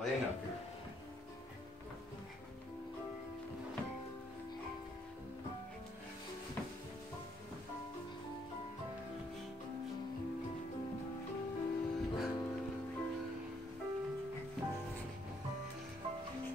playing up here.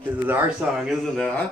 This is our song, isn't it, huh?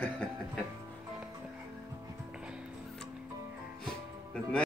Isn't that